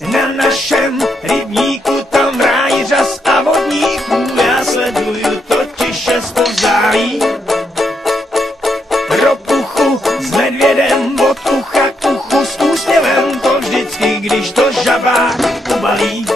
Na našem rybníku tam v ráji řas a vodníků Já sleduju totiž šest zájí Ropuchu s medvědem od ucha k uchu s úsměvem To vždycky, když to žabák ubalí.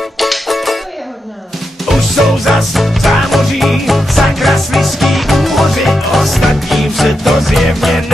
Už jsou zas zámoří sakra sliský úhoři Ostatním se to zjevně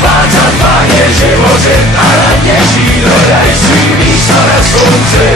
Plácat, váhně živořit A na dně žít, hledaj svý místo na slunci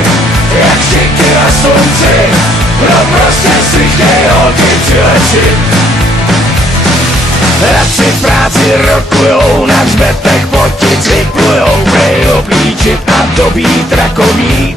Jak štiky na slunci No prostě si chtěj holky přilepšit Radši v práci rokujou, na hřbetech potic vyplujou, prej oblíčit a dobít rakovní.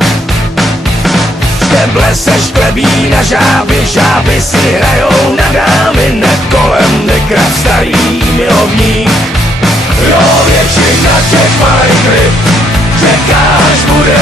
Šteble se šklebí na žáby, žáby si hrajou na dámy, ne kolem nekrav starý milovník.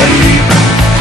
Líp.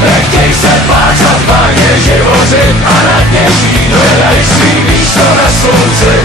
Nechtěj se plácat, váně živořit a na dně žít, hledaj svý místo na slunci,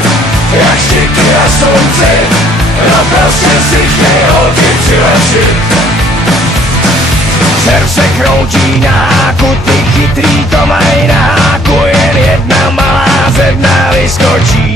jak štiky na slunci, no prostě si chtěj holky přilepšit. Červ se kroutí na háku, ty chytrý to mají na háku, jen jedna malá zedna vyskočí.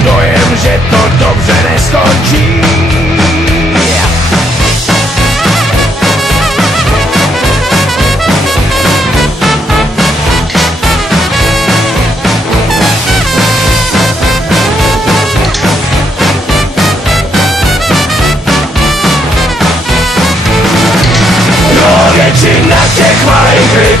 Ryb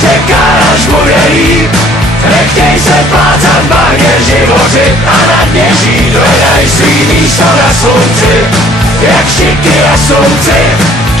čeká, až bude líp. Nechtěj se plácat, marně živořit a na dně žít. Hledaj svý místo na slunci, jak štiky na slunci.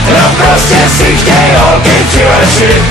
No prostě si chtěj holky přilepšit.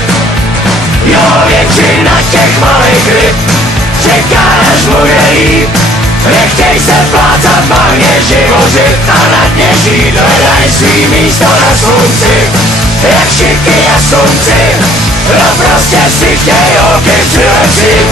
Jo, většina těch malých ryb čeká, až bude líp. Nechtěj se plácat, marně živořit a na dně žít. Hledaj svý místo na slunci, jak štiky slunci. No prostě si chtěj holky přilepšit.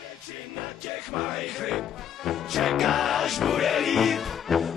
Většina těch malých ryb čeká, až bude líp.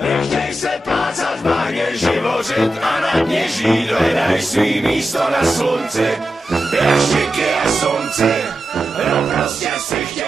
Nechtěj se plácat, váhně živořit a na dně žít. Hledaj svý místo na slunci, jak štiky a slunci. No prostě si chtěj